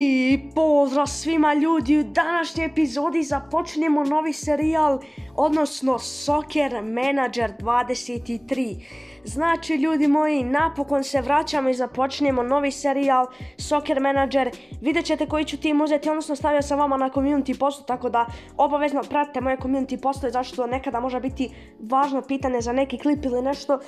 I pozdrav svima ljudi, u današnjoj epizodi započnemo novi serijal, odnosno Soccer Manager 23. Znači ljudi moji, napokon se vraćamo i započnemo novi serijal Soccer Manager. Vidjet ćete koji ću tim uzeti, odnosno stavio sam vama na community postu, tako da obavezno pratite moje community postove, zašto nekada može biti važno pitanje za neki klip ili nešto,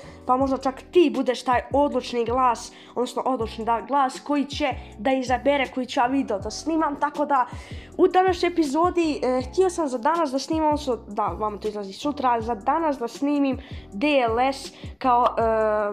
pa možda čak ti budeš taj odlučni glas, odnosno odlučni da, glas koji će da izabere koji će ja video da snimam, tako da u današnjoj epizodi eh, htio sam za danas da snimam, odnosno da vam to izlazi sutra, za danas da snimim DLS kao eh,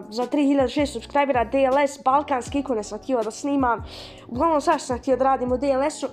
za 3006 subscribera DLS balkanski ikone sam htio da snimam, uglavnom sad sam htio da radim u DLS-u,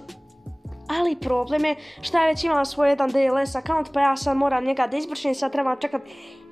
ali problem je šta je već imala svoj jedan DLS account pa ja sad moram njega da izvršim i sad trebam čekat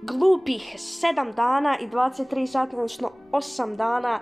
glupih 7 dana i 23 sata, odnosno 8 dana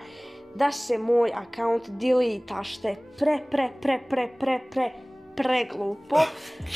da se moj account deleta što je pre, pre, pre, pre, pre, pre, pre glupo.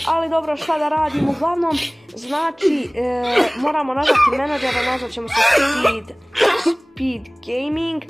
Ali dobro, šta da radim? Uglavnom, znači, e, moramo nazvati menadžera, nazvat ćemo se Speed, Speed Gaming.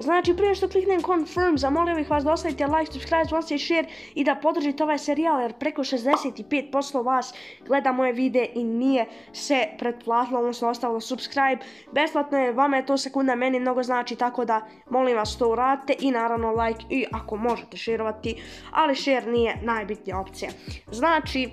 Znači, prije što kliknem confirm, zamolio bih vas da ostavite like, subscribe, zvonce i share i da podržite ovaj serijal jer preko 65% vas gleda moje videe i nije se pretplatilo, odnosno ostavilo subscribe. Besplatno je, vama je to sekunda, meni mnogo znači, tako da molim vas to uradite i naravno like i ako možete širovati, ali share nije najbitnija opcija. Znači,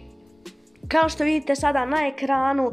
kao što vidite sada na ekranu,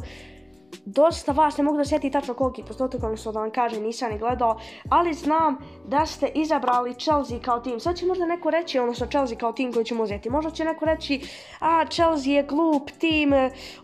dosta vas ne mogu da sjeti tačno koliki postotak, odnosno da vam kažem, nisam ni gledao, ali znam da ste izabrali Chelsea kao tim. Sad će možda neko reći, odnosno Chelsea kao tim koji ćemo uzeti. Možda će neko reći, a Chelsea je glup tim,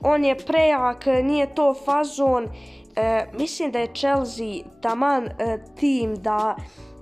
on je prejak, nije to fazon. E, mislim da je Chelsea taman e, tim da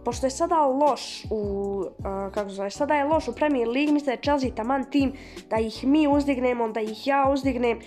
pošto je sada loš u, uh, kako zove, sada je loš u Premier League, mislim da je Chelsea taman tim da ih mi uzdignemo, da ih ja uzdignem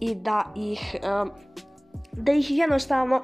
i da ih, uh, da ih jednostavno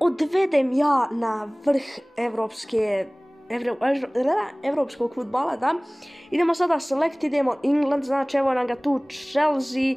odvedem ja na vrh evropske Evro, evropskog futbala, da. Idemo sada select, idemo England, znači evo nam ga tu Chelsea,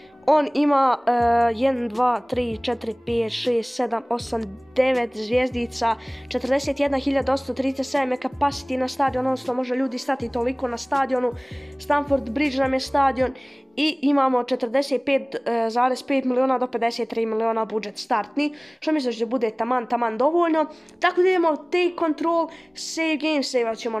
on ima uh, 1, 2, 3, 4, 5, 6, 7, 8, 9 zvijezdica, 41.837 je capacity na stadion, odnosno može ljudi stati toliko na stadionu. Stamford Bridge nam je stadion i imamo 45,5 miliona do 53 miliona budžet startni, što misliš da bude taman, taman dovoljno. Tako da idemo take control, save game, save ćemo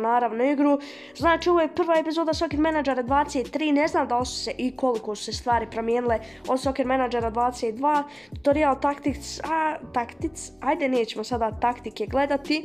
naravno igru. Znači ovo je prva epizoda Soccer Managera 23, ne znam da su se i koliko su se stvari promijenile od Soccer Managera 22, tutorial tactics, a tactics, ajde nećemo sada taktike gledati.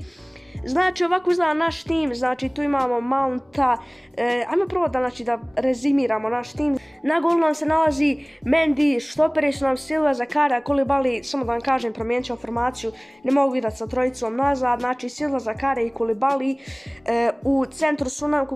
Znači ovako izgleda naš tim, znači tu imamo Mounta, e, ajmo prvo da, znači, da rezimiramo naš tim. Na golu nam se nalazi Mendy, štoperi su nam Silva, Zakara, Kulibali, samo da vam kažem, promijenit ćemo formaciju, ne mogu igrati sa trojicom nazad, znači Silva, Zakara i Kulibali. E, u centru su nam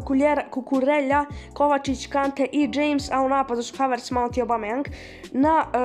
Kukurelja, Kovačić, Kante i James, a u napadu su Havertz, Mount i Aubameyang. Na, e,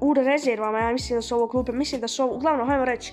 u rezervama, ja mislim da su ovo klupe, mislim da su ovo, uglavnom, hajmo reći,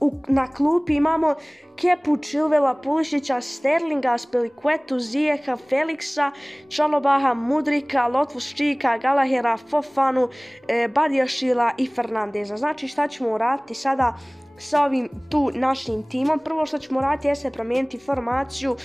u, na klupi imamo Kepu, Čilvela, Pulišića, Sterlinga, Spelikvetu, Zijeha, Feliksa, Čalobaha, Mudrika, Lotvuščika, Galahera, Fofanu, e, Badjašila i Fernandeza. Znači šta ćemo uraditi sada sa ovim tu našim timom? Prvo što ćemo uraditi jeste promijeniti formaciju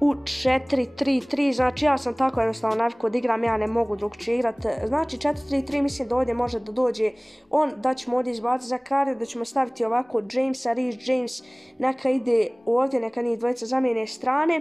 u 4-3-3, znači ja sam tako jednostavno navikao da igram, ja ne mogu drugčije igrat. Znači 4-3-3 mislim da ovdje može da dođe on, da ćemo ovdje izbaciti za kare, da ćemo staviti ovako Jamesa, Reece James, neka ide ovdje, neka nije dvojica zamijene strane.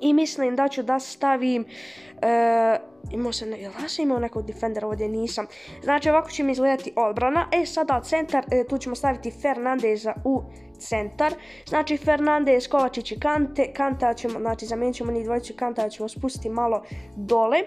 I mislim da ću da stavim, uh, imao sam, jel ja sam imao nekog defendera ovdje, nisam. Znači ovako će mi izgledati odbrana. E sada centar, e, tu ćemo staviti Fernandeza u centar. Znači Fernandez, Kovačić i Kante. Kanta ćemo, znači zamijenit ćemo njih dvojicu Kanta ćemo spustiti malo dole.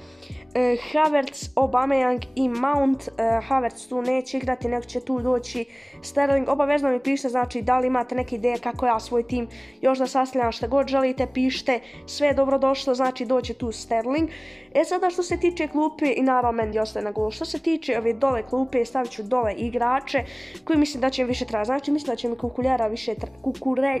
E, Havertz, Aubameyang i Mount. E, Havertz tu neće igrati, nego će tu doći Sterling. Obavezno mi pišite, znači da li imate neke ideje kako ja svoj tim još da sastavljam šta god želite, pišite. Sve je dobro došlo, znači doće tu Sterling. E sada što se tiče klupe i naravno Mendy ostaje na golu. Što se tiče ove dole klupe, stavit ću dole igrače koji mislim da će više trebati. Znači mislim da će mi kukuljara više kukure,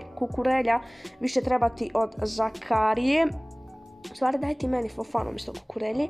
kukurelja više trebati od Zakarije. U stvari dajte meni Fofanu umjesto kukurelji.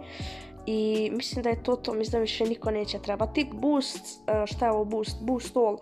I mislim da je to to, mislim da više niko neće trebati. Boost, e, šta je ovo boost? Boost all.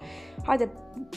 Hajde,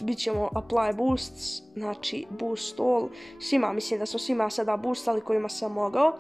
bit ćemo apply boosts, znači boost all. Svima, mislim da smo svima sada boostali kojima sam mogao.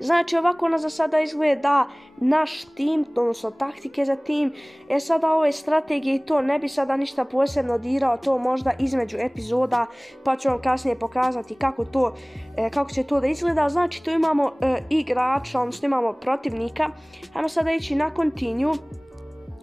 Znači ovako ona za sada izgleda naš tim, odnosno taktike za tim. E sada ove strategije i to ne bi sada ništa posebno dirao, to možda između epizoda, pa ću vam kasnije pokazati kako to, e, kako će to da izgleda. Znači tu imamo e, igrača, odnosno imamo protivnika. Ajmo sada ići na continue.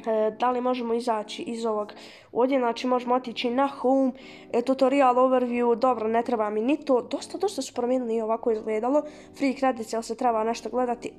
E, da li možemo izaći iz ovog ovdje, znači možemo otići na home, e, tutorial overview, dobro, ne treba mi ni to, dosta, dosta su promijenili ovako izgledalo, free credits, jel se treba nešto gledati,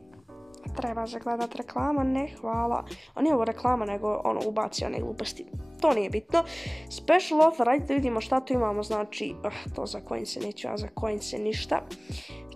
treba se gledat reklama, ne hvala, a nije ovo reklama, nego ono ubacio one gluposti, to nije bitno. Special offer, ajde vidimo šta tu imamo, znači, uh, to za coin se neću, a za coin se ništa.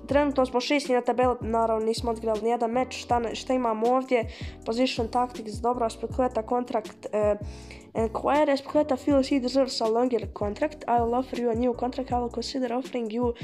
Trenutno smo šesti na tabeli, naravno nismo odigrali nijedan meč, šta, šta imamo ovdje, position tactics, dobro, spekuleta kontrakt, uh, Inquire Espleta feels he deserves a longer contract. I will offer you a new contract. I will consider offering you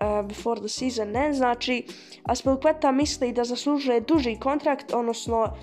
uh, before the season ends. Znači, Aspilicueta misli da zaslužuje duži kontrakt, odnosno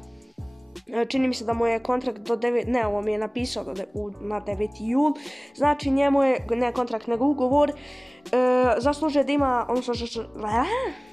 čini mi se da mu je kontrakt do 9, ne, ovo mi je napisao da u, na 9. jul, znači njemu je, ne kontrakt, nego ugovor, uh, zaslužuje da ima, odnosno,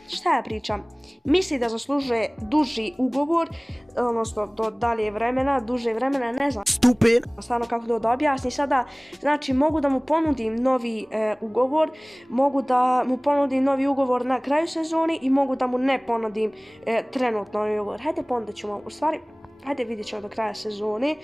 šta ja pričam, misli da zaslužuje duži ugovor, odnosno do dalje vremena, duže vremena, ne znam. Stupid. Stvarno kako to da objasni sada, znači mogu da mu ponudim novi e, ugovor, mogu da mu ponudim novi ugovor na kraju sezoni i mogu da mu ne ponudim e, trenutno novi ugovor. Hajde ponudit ćemo, u stvari, Hajde vidjet ćemo do kraja sezone.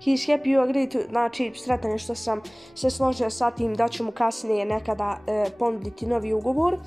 He's happy you agree to, znači sretan je što sam se složio sa tim da ću mu kasnije nekada e, ponuditi novi ugovor.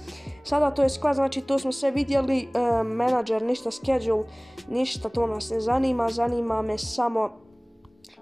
Sada to je skla, znači to smo sve vidjeli, e, menadžer, ništa schedule, ništa to nas ne zanima, zanima me samo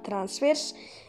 transfers.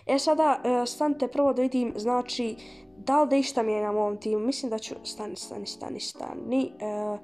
E sada, e, stanite prvo da vidim, znači, da li da išta mijenjam u ovom timu, mislim da ću, stani, stani, stani, stani, e,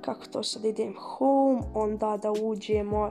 kako to sad idem home, onda da uđemo,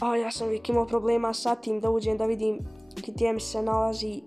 a ja sam uvijek imao problema sa tim da uđem da vidim gdje mi se nalazi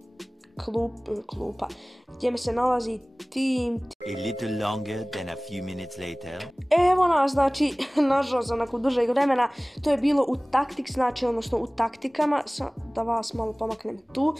klup, klupa, gdje mi se nalazi tim. A little longer than a few minutes later. Evo nas, znači, nažalost, za nakon dužeg vremena, to je bilo u taktik, znači, odnosno u taktikama, sa, da vas malo pomaknem tu.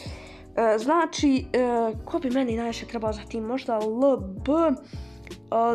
E, znači, e, ko bi meni najviše trebao za tim, možda LB,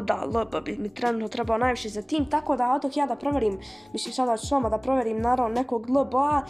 da, LB bi mi trenutno trebao najviše za tim, tako da dok ja da proverim, mislim sada ću s vama da proverim naravno nekog LBA,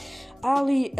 ali e,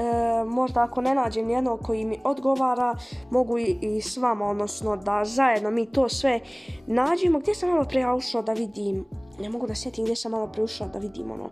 možda ako ne nađem nijednog koji mi odgovara, mogu i, i s vama, odnosno da zajedno mi to sve nađemo. Gdje sam malo prije ušao da vidim, ne mogu da sjetim gdje sam malo prije ušao da vidim ono,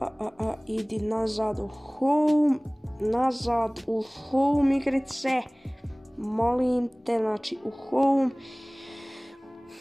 a, a, a, idi nazad u home, nazad u home igrice, molim te, znači u home,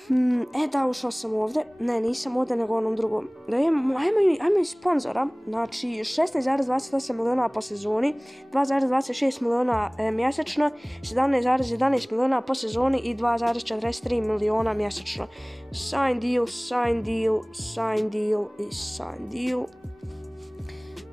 Hmm, e da, ušao sam ovdje. Ne, nisam ovdje nego onom drugom. Da imam, ajmo, ajmo i sponzora. Znači, 16,28 miliona po sezoni, 2,26 miliona e, mjesečno, 17,11 miliona po sezoni i 2,43 miliona mjesečno. Sign deal, sign deal, sign deal i sign deal.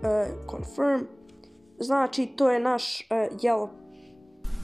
E, confirm. Znači, to je naš, e, jel...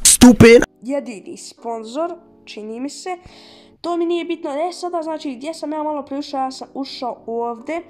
Stupid. Jedini sponsor, čini mi se. To mi nije bitno. E sada znači gdje sam ja malo priušao, ja sam ušao ovdje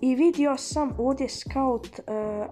i vidio sam ovdje scout, uh,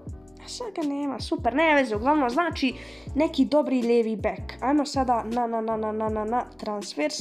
sad ga nema, super, ne veze, uglavnom znači neki dobri lijevi back. Ajmo sada na na na na na na, na transfers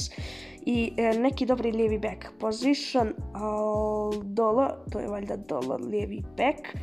i uh, neki dobri lijevi back. Position dollar, to je valjda dollar lijevi back.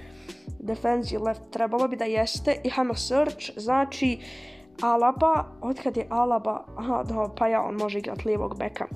Defensive left trebalo bi da jeste i hajmo search, znači Alaba, otkad je Alaba, aha, da, pa ja, on može igrat lijevog beka.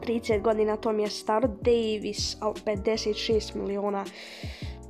30 godina, to mi je star. Davis, al 56 miliona.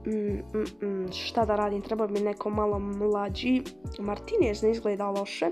Mm, mm, mm, šta da radim, treba mi neko malo mlađi. Martinez ne izgleda loše.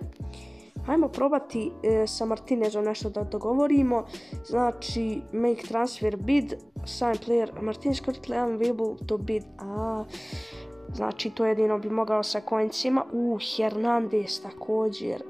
Hajmo probati e, sa Martinezom nešto da dogovorimo. Znači, make transfer bid, sign player, Martinez currently unavailable to bid. A, Znači, to jedino bi mogao sa koncima. U, Hernandez također.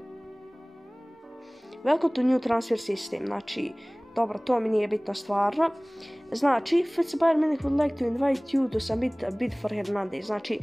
Welcome to new transfer system. Znači, dobro, to mi nije bitno stvarno. Znači, FC Bayern Munich would like to invite you to submit a bid for Hernandez. Znači,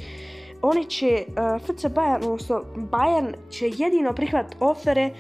oni će, uh, FC Bayern, odnosno Bayern će jedino prihvat ofere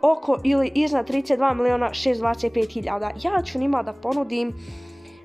oko ili iznad 32 miliona 625 hiljada. Ja ću njima da ponudim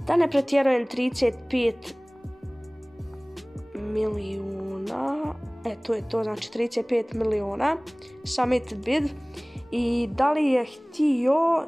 Da ne pretjerujem 35 milijuna, e to je to, znači 35 milijuna submitted bid i da li je htio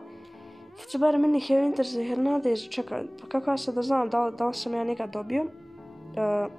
FC Bayern Munich je Inter za Hernandez, čekaj, pa kako ja sad da znam da, da li sam ja njega dobio? Uh,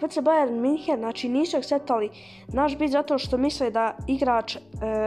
FC Bayern München, znači nisu akceptali naš bid zato što misle da igrač e,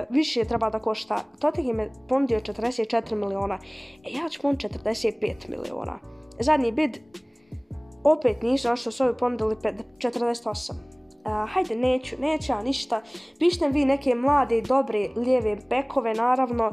više treba da košta. Tottenham je ponudio 44 miliona, e ja ću ponuditi 45 miliona. Zadnji bid opet nisu, zato što su ovi ponudili pe- 48. Uh, hajde, neću, neću ja ništa. Pišite vi neke mlade i dobre lijeve bekove, naravno.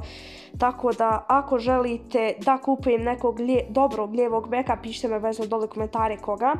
Tako da, ako želite da kupim nekog dobrog lijevog beka, pišite me vezno dole komentare koga.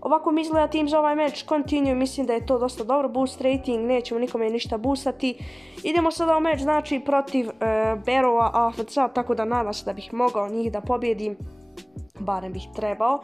Ovako mi izgleda tim za ovaj meč, continue, mislim da je to dosta dobro, boost rating, nećemo nikome ništa boostati. Idemo sada u meč, znači, protiv uh, Berova AFC, tako da nadam se da bih mogao njih da pobjedim barem bih trebao,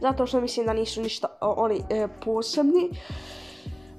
zato što mislim da nisu ništa oni e, posebni.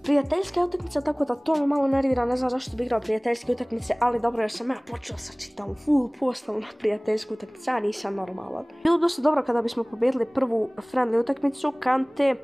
Prijateljska utakmica, tako da to me malo nervira, ne znam zašto bi igrao prijateljske utakmice, ali dobro jer sam ja počeo sa čitavom full postavu na prijateljsku utakmicu, ja nisam normalan. Bilo bi dosta dobro kada bismo pobjedili prvu friendly utakmicu, Kante,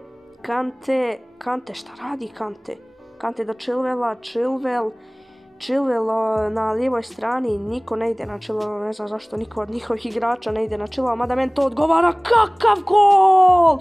Kante, Kante, šta radi Kante? Kante do Chilvela, Chilwell, Chilwell o, na lijevoj strani, niko ne ide na Chilwell, ne znam zašto niko od njihovih igrača ne ide na Chilwell, mada meni to odgovara, kakav gol!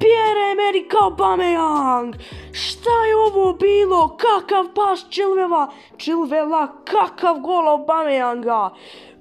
Pierre-Emerick Aubameyang! Šta je ovo bilo? Kakav pas Chilwella? Chilwella, kakav gol Aubameyanga!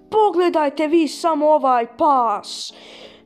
Pogledajte vi samo ovaj pas!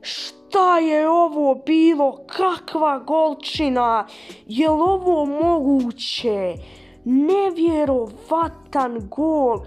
Šta je ovo bilo? Kakva golčina? Jel ovo moguće? Nevjerovatan gol!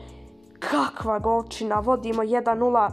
Kakva golčina! Vodimo 1-0.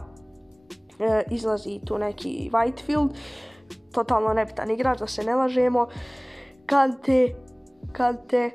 E, izlazi tu neki Whitefield. Totalno nebitan igrač, da se ne lažemo. Kante, Kante,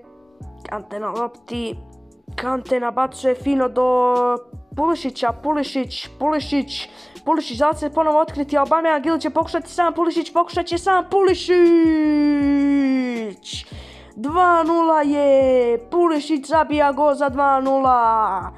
Kante na lopti. Kante nabacuje fino do Pulišića, Pulišić, Pulišić, Pulišić, da se ponovo otkriti, Aubameyang ili će pokušati sam Pulišić, pokušat će sam Pulišić! 2-0 je, Pulišić zabija go za 2-0.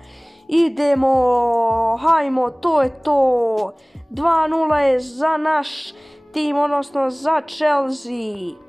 Idemo, hajmo, to je to. 2-0 je za naš tim, odnosno za Chelsea.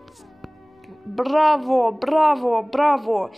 Bravo, bravo, bravo.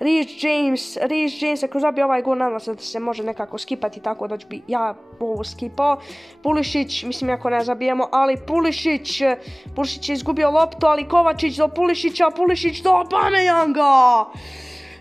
Rhys James, Rhys James, ako zabije ovaj gol, nadam se da se može nekako skipati tako da ću bi ja ovo skipao. Pulišić, mislim ako ne zabijemo, ali Pulišić, Pulišić je izgubio loptu, ali Kovačić do Pulišića, Pulišić do Aubameyanga.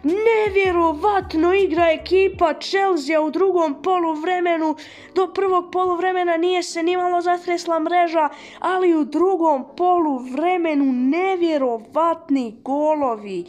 Nevjerovatno igra ekipa Chelsea u drugom poluvremenu. Do prvog poluvremena nije se nimalo zatresla mreža, ali u drugom poluvremenu nevjerovatni golovi.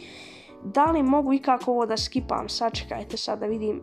Da li mogu ikako ovo da skipam? Sačekajte sad da vidim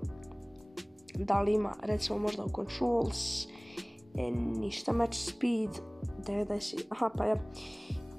da li ima, recimo možda u controls, e, ništa, match speed, 90, aha pa ja,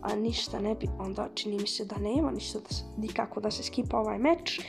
a ništa ne bi, onda čini mi se da nema ništa da nikako da se skipa ovaj meč,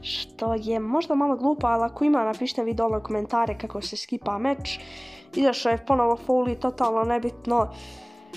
što je možda malo glupo, ali ako ima napišite vi dole komentare kako se skipa meč, izašao je ponovo Foley, totalno nebitno,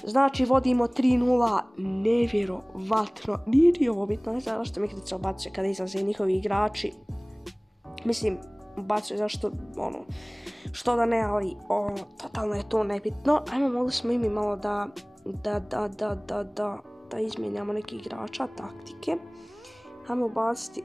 Znači, vodimo 3-0, nevjerovatno, nije ni ovo bitno, ne znam zašto Mikrica obacuje kada izlaze njihovi igrači. Mislim, ubacuje zašto, ono, što da ne, ali, o, totalno je to nebitno. Ajmo, mogli smo i mi malo da, da, da, da, da, da, da izmijenjamo neki igrača, taktike. Ajmo ubaciti,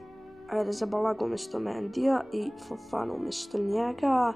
ajde, za Balagu umjesto Mendija i Fofanu umjesto njega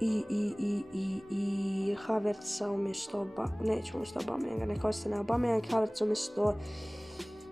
i, i, i, i, i Havertza umjesto Oba, neću umjesto Aubameyanga, neka ostane Aubameyang, Havertz umjesto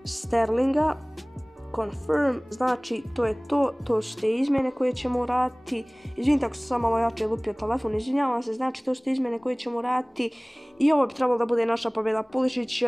Sterlinga, confirm, znači to je to, to su te izmjene koje ćemo raditi, izvinite ako sam malo jače lupio telefon, izvinjavam se, znači to su te izmjene koje ćemo raditi. I ovo bi trebalo da bude naša pobjeda. Pulišić,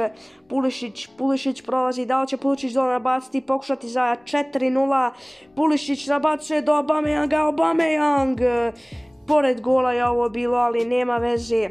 Pulišić, Pulišić prolazi, da li će Pulišić dole nabaciti, pokušati za 4-0, Pulišić nabacuje do Aubameyanga, Aubameyang, pored gola je ovo bilo, ali nema veze.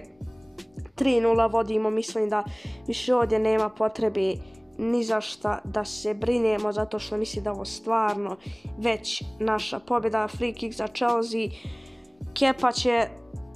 3-0 vodimo, mislim da više ovdje nema potrebe ni za šta da se brinemo, zato što mislim da ovo stvarno već naša pobjeda. Free kick za Chelsea. Kepa će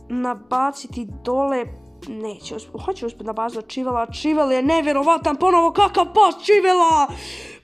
nabaciti dole. Neće hoće uspjeti na bazu Čivela, Čivel je nevjerovatan, ponovo kakav pas Čivela,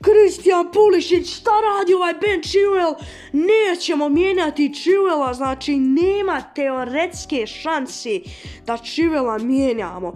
Kristijan Pulišić, šta radi ovaj Ben Chivel, nećemo mijenjati Chivela, znači nema teoretske šanse da Chivela mijenjamo,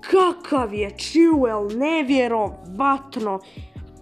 kakav je Chivel, nevjerovatno,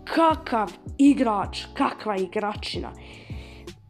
kakav igrač, kakva igračina.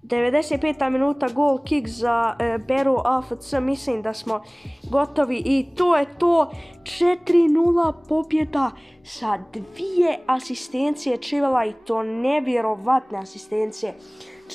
95. minuta gol kick za e, Beru AFC, mislim da smo gotovi i to je to 4-0 pobjeda sa dvije asistencije Čivela i to nevjerovatne asistencije.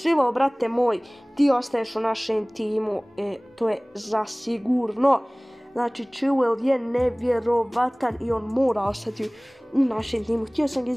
Čivelo, brate moj, ti ostaješ u našem timu, e, to je zasigurno. Znači, Chilwell je nevjerovatan i on mora ostati u našem timu. Htio sam ga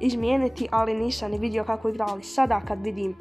izmijeniti, ali nisam ni vidio kako igrali. Sada kad vidim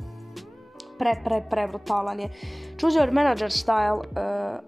pre, pre, pre brutalan je. Choose your manager style. Uh,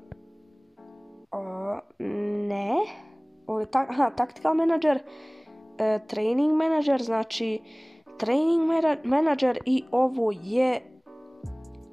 uh, ne. Ovo je ta, aha, tactical manager. Uh, training manager, znači training manager i ovo je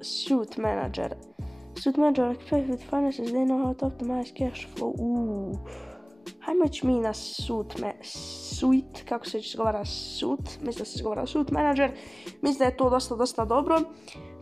suit manager. Suit manager expect with finances, they know how to optimize cash flow. Uuu. Hajmo ići mi na suit, me, suit, kako se izgovara suit, mislim da se izgovara suit manager, mislim da je to dosta, dosta dobro.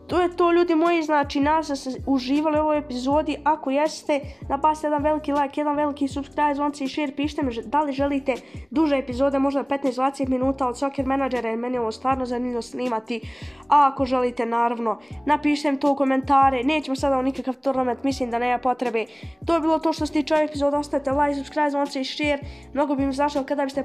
To je to ljudi moji, znači nas ste uživali u ovoj epizodi, ako jeste, napasite jedan veliki like, jedan veliki subscribe, zvonci i share, pišite mi da li želite duže epizode, možda 15-20 minuta od Soccer Managera, jer meni je ovo stvarno zanimljivo snimati, a ako želite naravno, napišite mi to u komentare, nećemo sada u nikakav turnament, mislim da nema potrebe. To je bilo to što se tiče ovog epizoda, ostavite like, subscribe, zvonci i share, mnogo bi mi značilo kada biste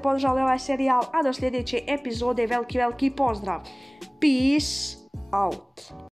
podržali ovaj serijal, a do sljedeće epizode veliki veliki pozdrav. Peace out.